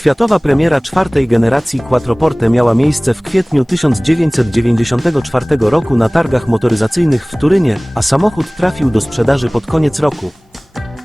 Światowa premiera czwartej generacji Quattroporte miała miejsce w kwietniu 1994 roku na targach motoryzacyjnych w Turynie, a samochód trafił do sprzedaży pod koniec roku.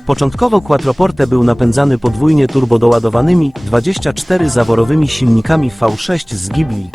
Początkowo Quattroporte był napędzany podwójnie turbodoładowanymi 24-zaworowymi silnikami V6 z Ghibli.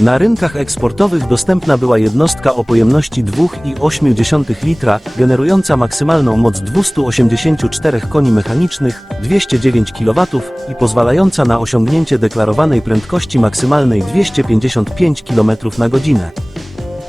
Na rynkach eksportowych dostępna była jednostka o pojemności 2,8 litra, generująca maksymalną moc 284 koni mechanicznych, 209 kW i pozwalająca na osiągnięcie deklarowanej prędkości maksymalnej 255 km na godzinę.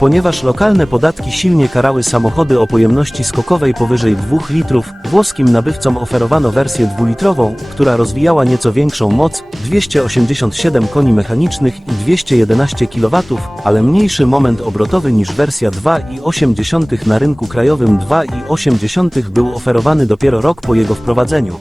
Ponieważ lokalne podatki silnie karały samochody o pojemności skokowej powyżej 2 litrów, włoskim nabywcom oferowano wersję dwulitrową, która rozwijała nieco większą moc, 287 koni mechanicznych i 211 kW, ale mniejszy moment obrotowy niż wersja 2,8 na rynku krajowym 2,8 był oferowany dopiero rok po jego wprowadzeniu.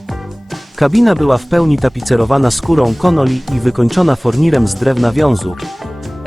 Kabina była w pełni tapicerowana skórą konoli i wykończona fornirem z drewna wiązu.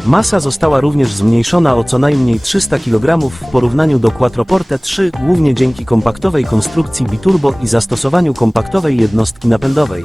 Masa została również zmniejszona o co najmniej 300 kg w porównaniu do Quattroporte 3, głównie dzięki kompaktowej konstrukcji biturbo i zastosowaniu kompaktowej jednostki napędowej.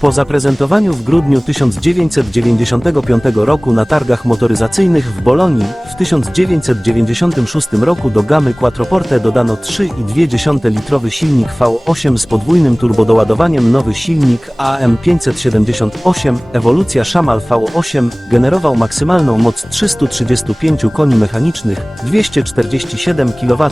Po zaprezentowaniu w grudniu 1995 roku na targach motoryzacyjnych w Bolonii, w 1996 roku do gamy Quattroporte dodano 3,2-litrowy silnik V8 z podwójnym turbodoładowaniem. Nowy silnik AM578, ewolucja Shamal V8, generował maksymalną moc 335 koni mechanicznych, 247 kW.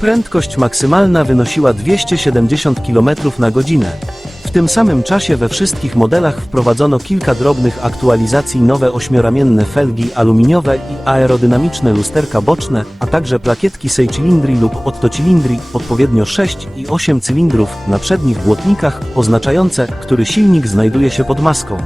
Prędkość maksymalna wynosiła 270 km na godzinę. Tym samym czasie we wszystkich modelach wprowadzono kilka drobnych aktualizacji nowe ośmioramienne felgi aluminiowe i aerodynamiczne lusterka boczne, a także plakietki sejcylindri lub ottocylindri, odpowiednio 6 i 8 cylindrów, na przednich błotnikach, oznaczające, który silnik znajduje się pod maską.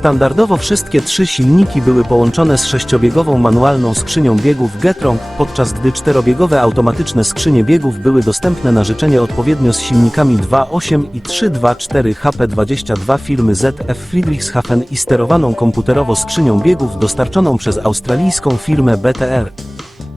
Standardowo wszystkie trzy silniki były połączone z sześciobiegową manualną skrzynią biegów Getrong, podczas gdy czterobiegowe automatyczne skrzynie biegów były dostępne na życzenie odpowiednio z silnikami 2.8 i 3.2.4 HP22 firmy ZF Friedrichshafen i sterowaną komputerowo skrzynią biegów dostarczoną przez australijską firmę BTR.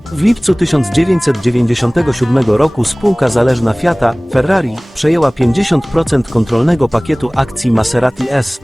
W lipcu 1997 roku spółka zależna Fiata, Ferrari, przejęła 50% kontrolnego pakietu akcji Maserati S.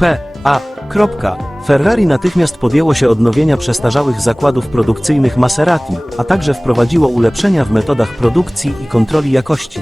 P. A. Kropka. Ferrari natychmiast podjęło się odnowienia przestarzałych zakładów produkcyjnych Maserati, a także wprowadziło ulepszenia w metodach produkcji i kontroli jakości.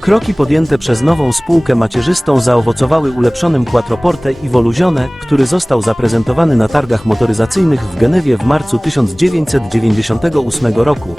Kroki podjęte przez nową spółkę macierzystą zaowocowały ulepszonym Quattroporte i Volusione, który został zaprezentowany na targach motoryzacyjnych w Genewie w marcu 1998 roku.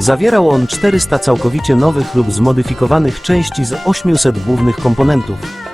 Zawierał on 400 całkowicie nowych lub zmodyfikowanych części z 800 głównych komponentów.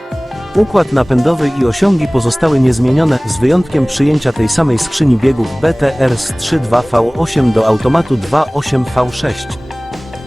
Układ napędowy i osiągi pozostały niezmienione, z wyjątkiem przyjęcia tej samej skrzyni biegów BTR z 3.2V8 do automatu 2.8V6.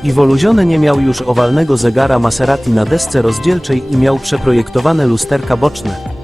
Iwoluzione nie miał już owalnego zegara Maserati na desce rozdzielczej i miał przeprojektowane lusterka boczne.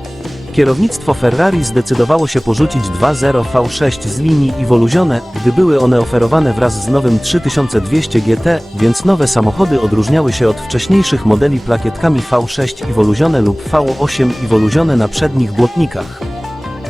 Kierownictwo Ferrari zdecydowało się porzucić 2.0 V6 z linii Iwoluzione, gdy były one oferowane wraz z nowym 3200 GT, więc nowe samochody odróżniały się od wcześniejszych modeli plakietkami V6 Iwoluzione lub V8 Iwoluzione na przednich błotnikach.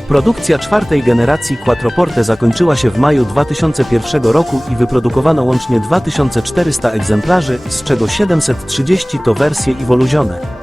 Produkcja czwartej generacji Quattroporte zakończyła się w maju 2001 roku i wyprodukowano łącznie 2400 egzemplarzy, z czego 730 to wersje Iwoluzione.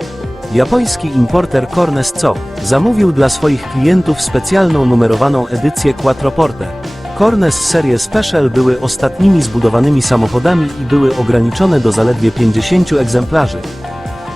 Japoński importer Cornes Co. zamówił dla swoich klientów specjalną numerowaną edycję Quattroporte. Cornes serie Special były ostatnimi zbudowanymi samochodami i były ograniczone do zaledwie 50 egzemplarzy.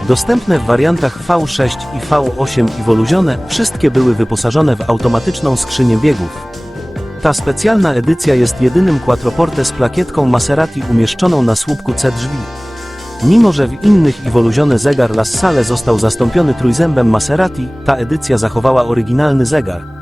Dostępne w wariantach V6 i V8 i woluzione, wszystkie były wyposażone w automatyczną skrzynię biegów. Ta specjalna edycja jest jedynym Quattroporte z plakietką Maserati umieszczoną na słupku C drzwi. Mimo, że w innych iwoluzione zegar La Salle został zastąpiony trójzębem Maserati, ta edycja zachowała oryginalny zegar.